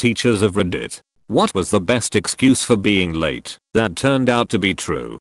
Teachers of Reddit. What was the best excuse for being late that turned out to be true?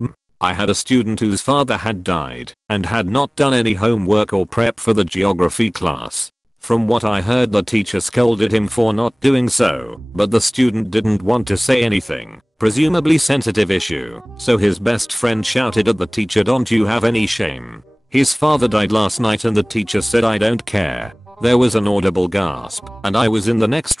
I had a student whose father had died and had not done any homework or prep for the geography class. From what I heard the teacher scolded him for not doing so, but the student didn't want to say anything, presumably sensitive issue, so his best friend shouted at the teacher don't you have any shame. His father died last night and the teacher said I don't care. There was an audible gasp, and I was in the next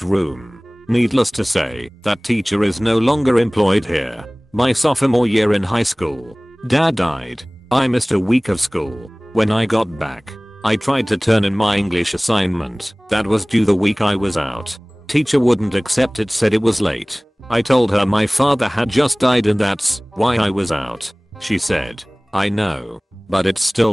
room. Needless to say, that teacher is no longer employed here. My sophomore year in high school. Dad died. I missed a week of school. When I got back, I tried to turn in my English assignment that was due the week I was out. Teacher wouldn't accept it said it was late. I told her my father had just died and that's why I was out. She said, I know, but it's still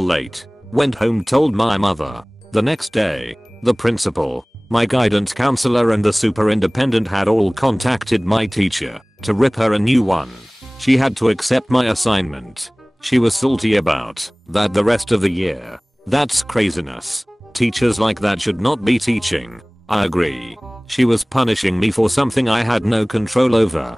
late. Went home told my mother. The next day, the principal, my guidance counselor and the superintendent had all contacted my teacher to rip her a new one. She had to accept my assignment. She was salty about that the rest of the year. That's craziness. Teachers like that should not be teaching. I agree. She was punishing me for something I had no control over.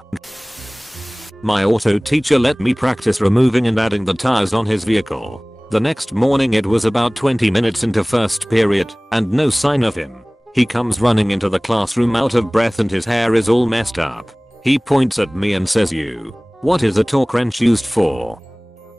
My auto teacher let me practice removing and adding the tires on his vehicle. The next morning it was about 20 minutes into first period and no sign of him. He comes running into the classroom out of breath and his hair is all messed up. He points at me and says you. What is a torque wrench used for?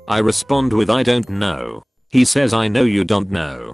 I respond with I don't know. He says I know you don't know.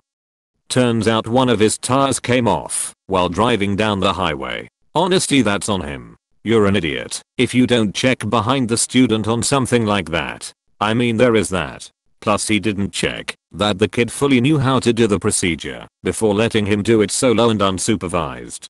Turns out one of his tires came off while driving down the highway. Honesty that's on him. You're an idiot if you don't check behind the student on something like that. I mean there is that. Plus he didn't check that the kid fully knew how to do the procedure before letting him do it solo and unsupervised.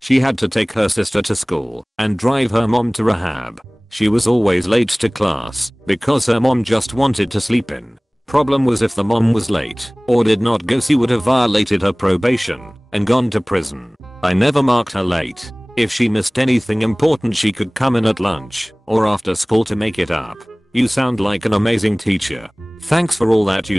She had to take her sister to school and drive her mom to rehab. She was always late to class because her mom just wanted to sleep in. Problem was if the mom was late or did not go she would have violated her probation and gone to prison. I never marked her late. If she missed anything important she could come in at lunch or after school to make it up. You sound like an amazing teacher. Thanks for all that you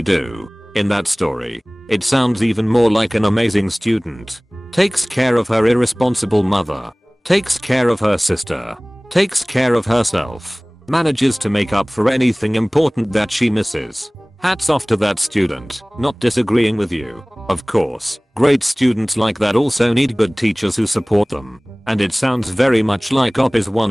do. In that story, it sounds even more like an amazing student. Takes care of her irresponsible mother. Takes care of her sister. Takes care of herself. Manages to make up for anything important that she misses. Hats off to that student, not disagreeing with you. Of course, great students like that also need good teachers who support them. And it sounds very much like Op is one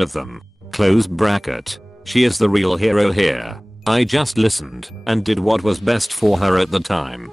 of them. Close bracket. She is the real hero here. I just listened and did what was best for her at the time.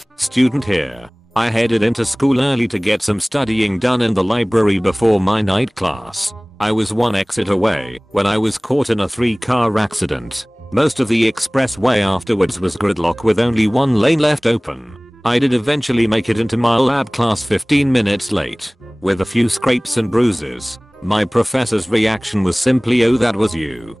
Student here. I headed into school early to get some studying done in the library before my night class. I was one exit away when I was caught in a three car accident. Most of the expressway afterwards was gridlock with only one lane left open. I did eventually make it into my lab class 15 minutes late, with a few scrapes and bruises. My professor's reaction was simply oh that was you.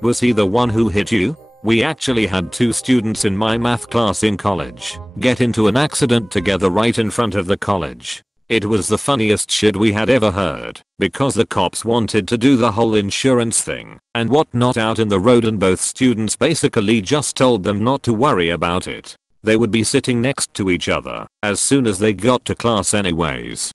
Was he the one who hit you? We actually had two students in my math class in college get into an accident together right in front of the college. It was the funniest shit we had ever heard because the cops wanted to do the whole insurance thing and whatnot out in the road and both students basically just told them not to worry about it. They would be sitting next to each other as soon as they got to class anyways.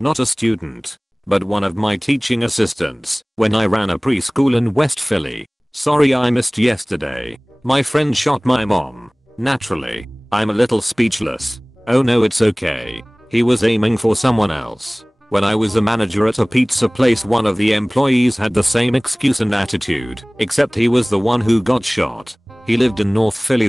Not a student, but one of my teaching assistants when I ran a preschool in West Philly Sorry I missed yesterday. My friend shot my mom. Naturally, I'm a little speechless. Oh no it's okay. He was aiming for someone else. When I was a manager at a pizza place one of the employees had the same excuse and attitude, except he was the one who got shot. He lived in North Philly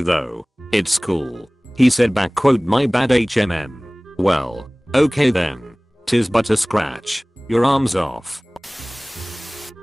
though. It's cool. He said back quote my bad HMM. Well, okay then. Tis but a scratch. Your arm's off.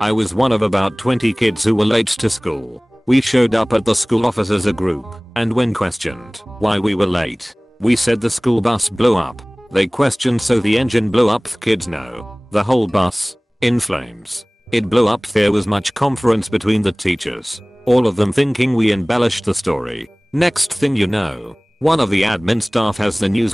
I was one of about 20 kids who were late to school. We showed up at the school office as a group, and when questioned why we were late, we said the school bus blew up. They questioned so the engine blew up the kids know. The whole bus, in flames. It blew up there was much conference between the teachers. All of them thinking we embellished the story. Next thing you know, one of the admin staff has the news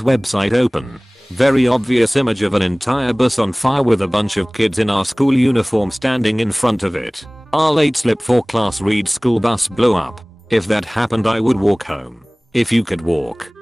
website open very obvious image of an entire bus on fire with a bunch of kids in our school uniform standing in front of it. Our late slip for class read school bus blew up. If that happened I would walk home. If you could walk.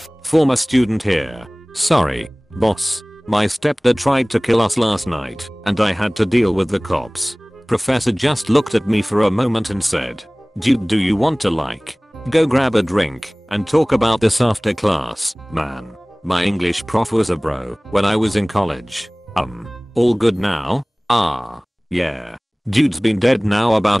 former student here. Sorry, boss. My stepdad tried to kill us last night, and I had to deal with the cops. Professor just looked at me for a moment and said, Dude do you want to like, go grab a drink, and talk about this after class, man. My English prof was a bro when I was in college. Um, all good now? Ah, yeah. Dude's been dead now about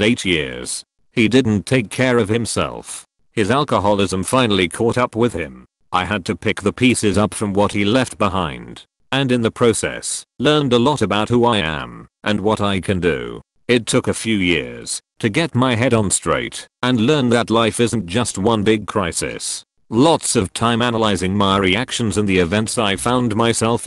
8 years. He didn't take care of himself. His alcoholism finally caught up with him. I had to pick the pieces up from what he left behind. And in the process, learned a lot about who I am and what I can do. It took a few years to get my head on straight and learn that life isn't just one big crisis. Lots of time analyzing my reactions and the events I found myself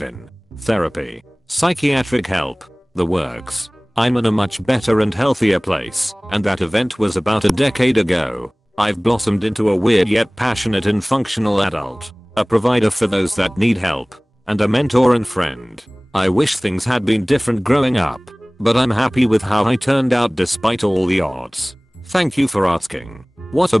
in. Therapy. Psychiatric help. The works. I'm in a much better and healthier place, and that event was about a decade ago. I've blossomed into a weird yet passionate and functional adult. A provider for those that need help. And a mentor and friend. I wish things had been different growing up. But I'm happy with how I turned out despite all the odds. Thank you for asking. What a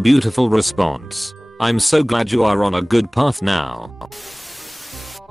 beautiful response. I'm so glad you are on a good path now.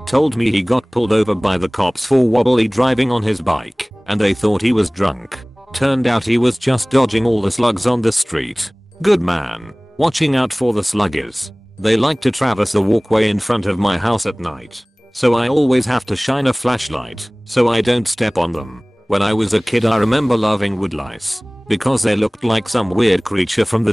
Told me he got pulled over by the cops for wobbly driving on his bike and they thought he was drunk. Turned out he was just dodging all the slugs on the street. Good man. Watching out for the sluggers. They like to traverse the walkway in front of my house at night. So I always have to shine a flashlight so I don't step on them. When I was a kid I remember loving woodlice because they looked like some weird creature from the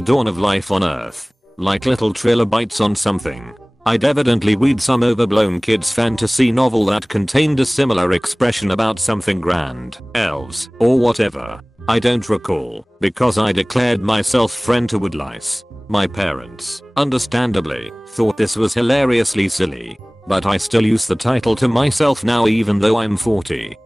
dawn of life on earth. Like little trilobites on something. I'd evidently read some overblown kid's fantasy novel that contained a similar expression about something grand, elves, or whatever. I don't recall, because I declared myself friend to woodlice. My parents, understandably, thought this was hilariously silly. But I still use the title to myself now even though I'm 40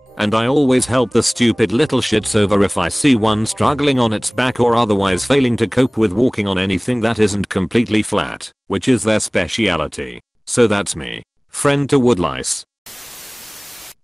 and I always help the stupid little shits over if I see one struggling on its back or otherwise failing to cope with walking on anything that isn't completely flat, which is their speciality. So that's me. Friend to woodlice.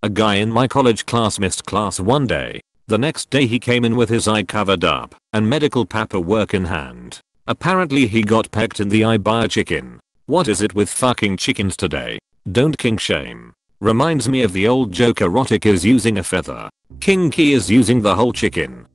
A guy in my college class missed class one day. The next day he came in with his eye covered up and medical paperwork in hand. Apparently he got pecked in the eye by a chicken. What is it with fucking chickens today? Don't king shame. Reminds me of the old joke erotic is using a feather. King Key is using the whole chicken.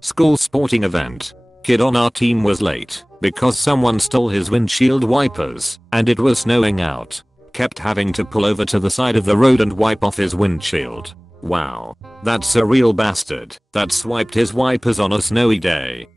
School sporting event. Kid on our team was late because someone stole his windshield wipers and it was snowing out. Kept having to pull over to the side of the road and wipe off his windshield. Wow. That's a real bastard that swiped his wipers on a snowy day.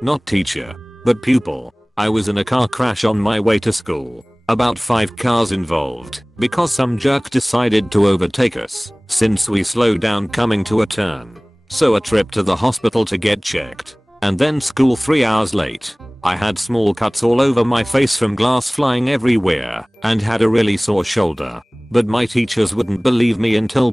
Not teacher, but pupil. I was in a car crash on my way to school about 5 cars involved because some jerk decided to overtake us since we slowed down coming to a turn. So a trip to the hospital to get checked. And then school 3 hours late. I had small cuts all over my face from glass flying everywhere and had a really sore shoulder. But my teachers wouldn't believe me until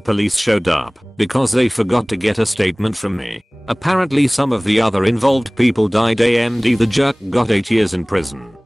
police showed up because they forgot to get a statement from me. Apparently some of the other involved people died AMD the jerk got 8 years in prison.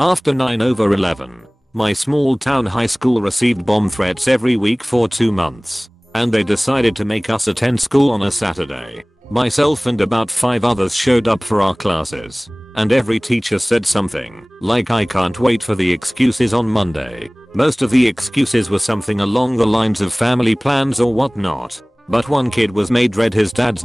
After 9 over 11, my small town high school received bomb threats every week for 2 months. And they decided to make us attend school on a Saturday. Myself and about 5 others showed up for our classes. And every teacher said something, like I can't wait for the excuses on Monday. Most of the excuses were something along the lines of family plans or whatnot. But one kid was made read his dad's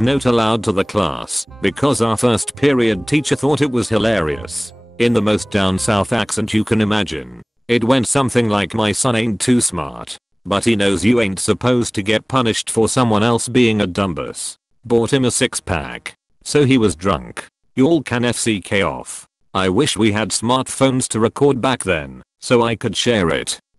note aloud to the class because our first period teacher thought it was hilarious. In the most down south accent you can imagine. It went something like my son ain't too smart. But he knows you ain't supposed to get punished for someone else being a dumbass. Bought him a six pack. So he was drunk. Y'all can FCK off. I wish we had smartphones to record back then, so I could share it.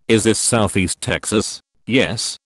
Is this Southeast Texas? Yes.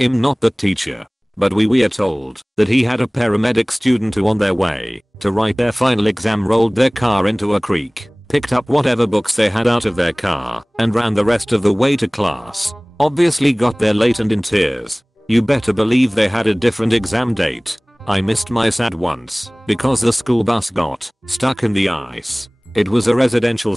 I'm not the teacher. But we were told that he had a paramedic student who on their way to write their final exam rolled their car into a creek, picked up whatever books they had out of their car, and ran the rest of the way to class. Obviously got there late and in tears. You better believe they had a different exam date. I missed my SAT once because the school bus got stuck in the ice. It was a residential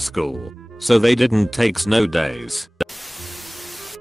school, so they didn't take snow days.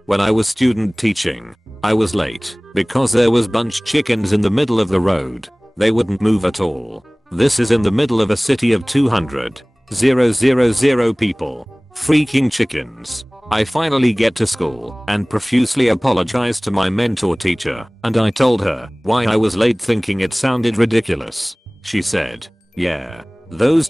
When I was student teaching, I was late because there was bunch chickens in the middle of the road. They wouldn't move at all. This is in the middle of a city of 200. 000 people. Freaking chickens. I finally get to school and profusely apologize to my mentor teacher and I told her why I was late thinking it sounded ridiculous. She said, yeah, those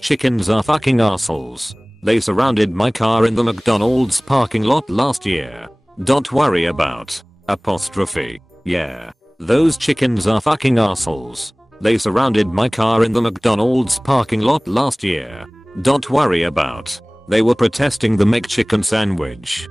chickens are fucking assholes. They surrounded my car in the McDonald's parking lot last year. Don't worry about. Apostrophe. Yeah. Those chickens are fucking assholes. They surrounded my car in the McDonald's parking lot last year. Don't worry about. They were protesting the McChicken sandwich.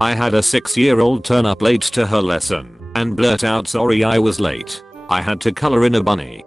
I had a 6 year old turn up late to her lesson and blurt out sorry I was late. I had to color in a bunny.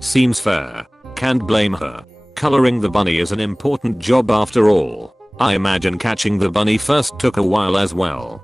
Seems fair. Can't blame her. Coloring the bunny is an important job after all. I imagine catching the bunny first took a while as well.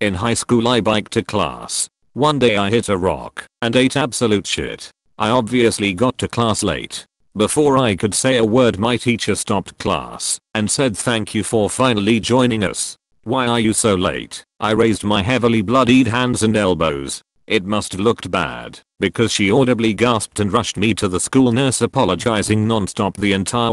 In high school I biked to class. One day I hit a rock and ate absolute shit. I obviously got to class late. Before I could say a word my teacher stopped class and said thank you for finally joining us. Why are you so late? I raised my heavily bloodied hands and elbows. It must have looked bad because she audibly gasped and rushed me to the school nurse apologizing non-stop the entire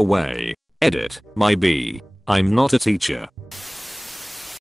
way. Edit, my B. I'm not a teacher.